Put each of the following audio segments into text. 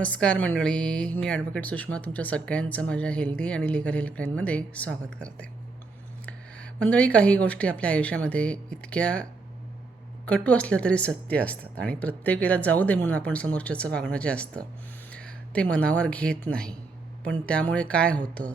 नमस्कार मंडळी मी ॲडव्होकेट सुषमा तुमच्या सगळ्यांचं माझ्या हेल्दी आणि लिगल हेल्पलाईनमध्ये स्वागत करते. मंडळी काही गोष्टी आपल्या आयुष्यामध्ये इतक्या कटू असल्या तरी सत्य असतात आणि प्रत्येक वेळेला जाऊ दे म्हणून आपण समोरच्याचं वागणं जे असतं ते मनावर घेत नाही. पण त्यामुळे काय होतं?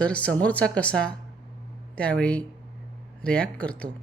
तर समोरचा कसा त्यावेळी रिॲक्ट करतो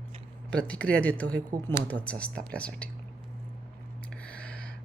प्रतिक्रिया देतो हे खूप महत्त्वाचं असतं आपल्यासाठी.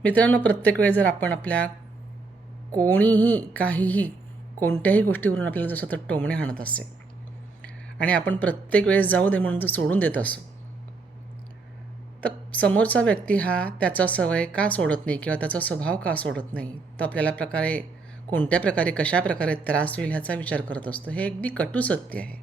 मित्रांनो प्रत्येक वेळेस जर आपण आपल्या कोणीही काहीही कोणत्याही गोष्टीवरून आपल्याला जसं तर टोमणे हाणत असेल आणि आपण प्रत्येक वेळेस जाऊ दे म्हणून जर सोडून देत असू तर समोरचा व्यक्ती हा त्याचा सवय का सोडत नाही किंवा त्याचा स्वभाव का सोडत नाही तो आपल्याला प्रकारे कोणत्या प्रकारे कशा प्रकारे त्रास होईल ह्याचा विचार करत असतो हे अगदी कटू सत्य आहे.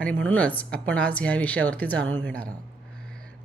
आणि म्हणूनच आपण आज ह्या विषयावरती जाणून घेणार आहोत.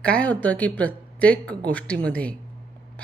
काय होतं की प्रत्येक गोष्टीमध्ये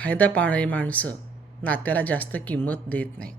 फायदा पाहणारी माणसं नात्याला जास्त किंमत देत नाहीत.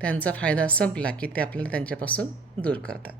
त्यांचा फायदा संपला की ते आपल्याला त्यांच्यापासून दूर करतात.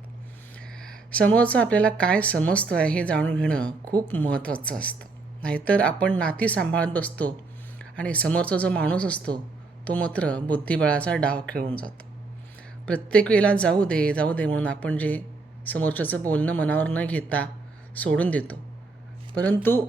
समोरचं आपल्याला काय समजतं आहे हे जाणून घेणं खूप महत्त्वाचं असतं. नाहीतर आपण नाती सांभाळत बसतो आणि समोरचा जो माणूस असतो तो मात्र बुद्धिबळाचा डाव खेळून जातो. प्रत्येक वेळेला जाऊ दे जाऊ दे म्हणून आपण जे समोरच्याचं बोलणं मनावर न घेता सोडून देतो. परंतु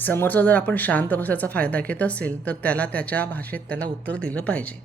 समोरचा जर आपण शांत बसायचा फायदा घेत असेल तर त्याला त्याच्या भाषेत त्याला उत्तर दिलं पाहिजे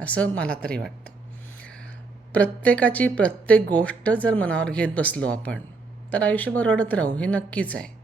असं मला तरी वाटतं. प्रत्येकाची प्रत्येक गोष्ट जर मनावर घेत बसलो आपण तर आयुष्यभर रडत राहू हे नक्कीच आहे.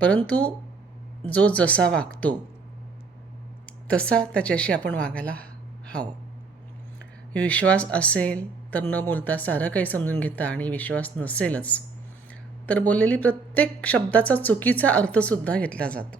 परंतु जो जसा वागतो तसा त्याच्याशी आपण वागायला हवं. विश्वास असेल तर न बोलता सारं काही समजून घेता आणि विश्वास नसेलच तर बोललेली प्रत्येक शब्दाचा चुकीचा अर्थसुद्धा घेतला जातो.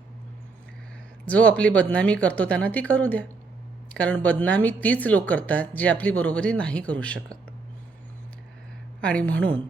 जो आपली बदनामी करतो त्यांना ती करू द्या. कारण बदनामी तीच लोक करतात जे आपली बरोबरी नाही करू शकत. आणि म्हणून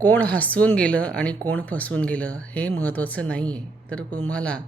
कोण हसवून गेलं आणि कोण फसवून गेलं हे महत्त्वाचं नाही आहे तर तुम्हाला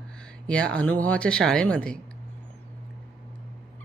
या अनुभवाच्या शाळेमध्ये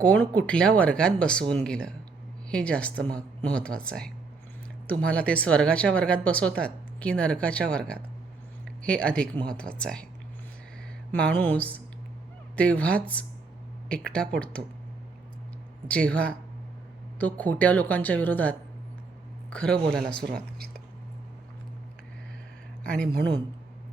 कोण कुठल्या वर्गात बसवून गेलं हे जास्त मह महत्त्वाचं आहे. तुम्हाला ते स्वर्गाच्या वर्गात बसवतात. की नरकाच्या वर्गात. हे अधिक महत्त्वाचं आहे. माणूस तेव्हाच एकटा पडतो जेव्हा तो खोट्या लोकांच्या विरोधात खरं बोलायला सुरुवात करतो. आणि म्हणून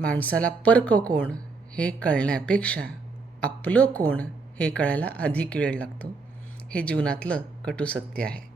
माणसाला पर्क कोण हे कळण्यापेक्षा आपलं कोण हे कळायला अधिक वेळ लागतो हे जीवनातलं कटू सत्य आहे.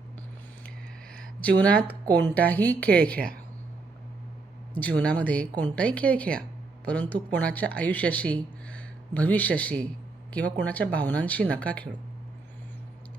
जीवनात कोणताही खेळ खेळा जीवनामध्ये कोणताही खेळ खेळा परंतु कोणाच्या आयुष्याशी भविष्याशी किंवा कोणाच्या भावनांशी नका खेळू.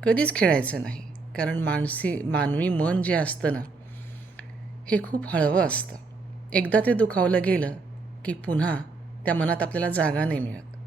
कधीच खेळायचं नाही कारण मानसी मानवी मन जे असतं ना हे खूप हळवं असतं. एकदा ते दुखावलं गेलं की पुन्हा त्या मनात आपल्याला जागा नाही मिळत.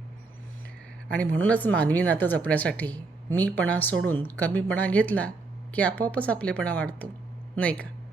आणि म्हणूनच मानवी नातं जपण्यासाठी मीपणा सोडून कमीपणा घेतला की आपोआपच आपलेपणा वाढतो नाही का?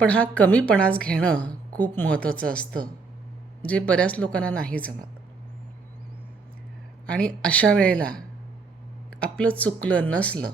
पण हा कमीपणाच घेणं खूप महत्त्वाचं असतं जे बऱ्याच लोकांना नाही जमत. आणि अशा वेळेला आपलं चुकलं नसलं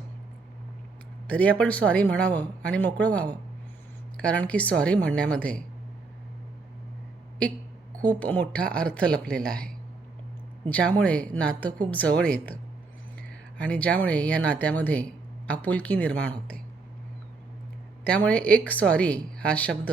तरी आपण सॉरी म्हणावं आणि मोकळं व्हावं. कारण की सॉरी म्हणण्यामध्ये एक खूप मोठा अर्थ लपलेला आहे. ज्यामुळे नातं खूप जवळ येतं आणि ज्यामुळे या नात्यामध्ये आपुलकी निर्माण होते. त्यामुळे एक स्वारी हा शब्द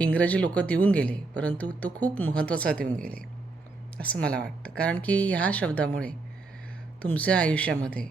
इंग्रजी लोक देऊन गेले परंतु तो खूप महत्त्वाचा देऊन गेले असं मला वाटतं. कारण की ह्या शब्दामुळे तुमच्या आयुष्यामध्ये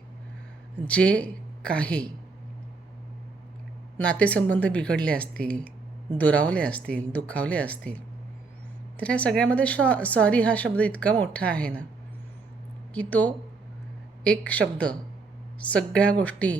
जे काही नातेसंबंध बिघडले असतील दुरावले असतील दुखावले असतील तर ह्या सगळ्यामध्ये शॉ सॉरी हा शब्द इतका मोठा आहे ना की तो एक शब्द सगळ्या गोष्टी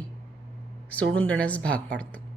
सोडून देण्यास भाग पाडतो.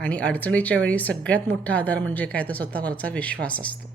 आणि अडचणीच्या वेळी सगळ्यात मोठा आधार म्हणजे काय? तर स्वतःवरचा विश्वास असतो.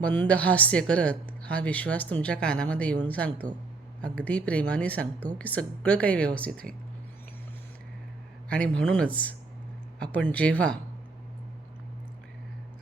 मंद हास्य करत हा विश्वास तुमच्या कानामध्ये येऊन सांगतो. अगदी प्रेमाने सांगतो की सगळं काही व्यवस्थित होईल आणि म्हणूनच आपण जेव्हा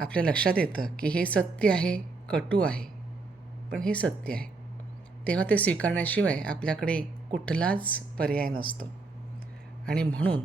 आपल्या लक्षात येतं की हे सत्य आहे कटू आहे पण हे सत्य आहे तेव्हा ते स्वीकारण्याशिवाय आपल्याकडे कुठलाच पर्याय नसतो. आणि म्हणून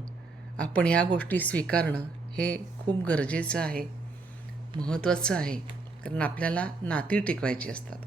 आपण या गोष्टी स्वीकारणं हे खूप गरजेचं आहे महत्त्वाचं आहे. कारण आपल्याला नाती टिकवायची असतात.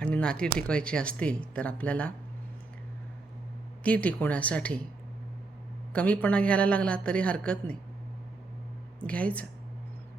आणि नाती टिकवायची असतील तर आपल्याला ती टिकवण्यासाठी कमीपणा घ्यायला लागला तरी हरकत नाही. घ्यायचा.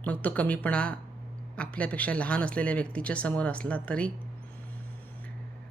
मग तो कमीपणा आपल्यापेक्षा लहान असलेल्या व्यक्तीच्या समोर असला तरी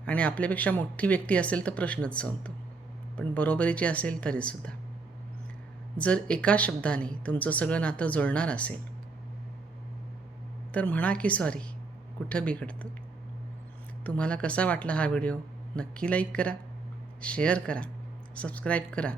आणि आपल्यापेक्षा मोठी व्यक्ती असेल तर प्रश्नच संपतो. पण बरोबरीची असेल तरीसुद्धा. जर एका शब्दाने तुमचं सगळं नातं जुळणार असेल तर म्हणा की सॉरी कुठं बिघडतं? तुम्हाला कसा वाटला हा व्हिडिओ? नक्की लाईक करा शेअर करा सबस्क्राईब करा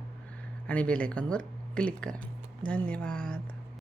आणि बेल आयकॉनवर क्लिक करा. धन्यवाद.